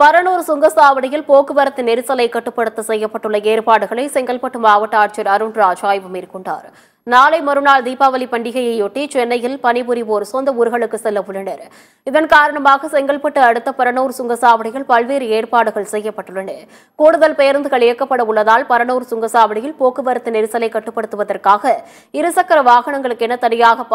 பரனூர் சுங்கசாவடியில் போக்குவரத்து நெரிசலை கட்டுப்படுத்த செய்யப்பட்டுள்ள ஏற்பாடுகளை செங்கல்பட்டு மாவட்ட ஆட்சியர் அருண்ராஜ் ஆய்வு மேற்கொண்டார். நாளை மறுநாள் தீபாவளி பண்டிகையையொட்டி சென்னையில் பணிபுரிவோர் சொந்த ஊர்களுக்கு செல்ல உள்ளனர். இதன் காரணமாக செங்கல்பட்டு அடுத்த பரனூர் சுங்கசாவடியில் பல்வேறு ஏற்பாடுகள் செய்யப்பட்டுள்ளன. கூடுதல் பேருந்துகள் இயக்கப்பட உள்ளதால் பரனூர் சுங்கசாவடியில் போக்குவரத்து நெரிசலை கட்டுப்படுத்துவதற்காக இருசக்கர வாகனங்களுக்கென தனியாக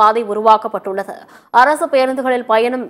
பாதை உருவாக்கப்பட்டுள்ளது. அரசு பேருந்துகளில் பயணம்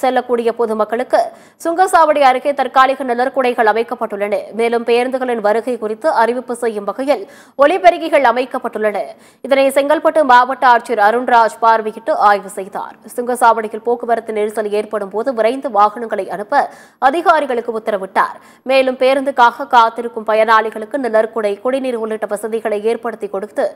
செல்லக்கூடிய பொதுமக்களுக்கு சுங்கசாவடி அருகே தற்காலிக நிழற்குடைகள் அமைக்கப்பட்டுள்ளன. மேலும் பேருந்துகளின் வருகை குறித்து அறிவிப்பு செய்யும் வகையில் ஒலிபெருகிகள் அமைக்கப்பட்டுள்ளன. இதனை செங்கல்பட்டு மாவட்ட ஆட்சியர் அருண்ராஜ் பார்வையிட்டு ஆய்வு செய்தார். சுங்கசாவடியில் போக்குவரத்து நெரிசல் ஏற்படும் போது விரைந்து வாகனங்களை அனுப்ப அதிகாரிகளுக்கு உத்தரவிட்டார். மேலும் பேருந்துக்காக காத்திருக்கும் பயனாளிகளுக்கு நிழற்குடை குடிநீர் உள்ளிட்ட வசதிகளை ஏற்படுத்தி கொடுத்து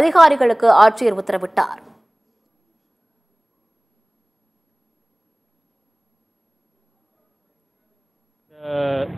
அதிகாரிகளுக்கு ஆட்சியர் உத்தரவிட்டார்.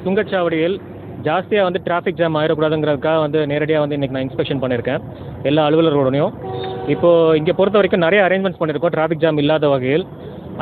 சுங்கச்சாவடியில் ஜாஸ்தியாக வந்து டிராஃபிக் ஜாம் ஆயிடக்கூடாதுங்கிறதுக்காக வந்து நேரடியாக வந்து இன்றைக்கி நான் இன்ஸ்பெக்ஷன் பண்ணியிருக்கேன். எல்லா அலுவலர்களோடையும் இப்போது இங்கே பொறுத்த வரைக்கும் நிறைய அரேஞ்ச்மெண்ட்ஸ் பண்ணியிருக்கோம். டிராஃபிக் ஜாம் இல்லாத வகையில்.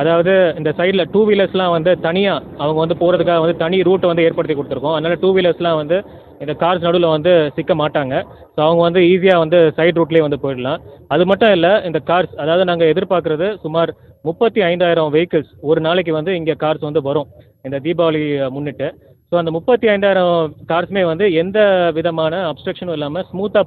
அதாவது இந்த சைடில் டூ வீலர்ஸ்லாம் வந்து தனியாக அவங்க வந்து போகிறதுக்காக வந்து தனி ரூட்டை வந்து ஏற்படுத்தி கொடுத்துருக்கோம். அதனால் டூ வீலர்ஸ்லாம் வந்து இந்த கார்ஸ் நடுவில் வந்து சிக்க மாட்டாங்க. ஸோ அவங்க வந்து ஈஸியாக வந்து சைடு ரூட்லேயே வந்து போயிடலாம். அது மட்டும் இல்லை இந்த கார்ஸ் அதாவது நாங்கள் எதிர்பார்க்குறது சுமார் முப்பத்தி ஐந்தாயிரம் வெஹிக்கிள்ஸ் ஒரு நாளைக்கு வந்து இங்கே கார்ஸ் வந்து வரும். இந்த தீபாவளி முன்னிட்டு. ஸோ அந்த முப்பத்தி ஐந்தாயிரம் கார்ஸுமே வந்து எந்த விதமான அப்ஸ்ட்ரக்ஷனும் இல்லாமல் ஸ்மூத்தாக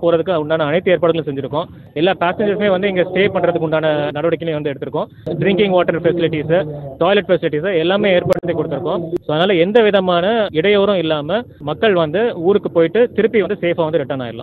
போகிறதுக்கு உண்டான அனைத்து ஏற்பாடுகளும் செஞ்சுருக்கோம். எல்லா பேசஞ்சர்ஸுமே வந்து இங்கே ஸ்டே பண்ணுறதுக்கு உண்டான நடவடிக்கையும் வந்து எடுத்திருக்கோம். Drinking water facilities toilet facilities எல்லாமே ஏற்படுத்தி கொடுத்துருக்கோம். ஸோ அதனால் எந்த விதமான இடையூறும் இல்லாமல் மக்கள் வந்து ஊருக்கு போயிட்டு திருப்பி வந்து சேஃபாக வந்து ரிட்டர்ன் ஆயிடலாம்.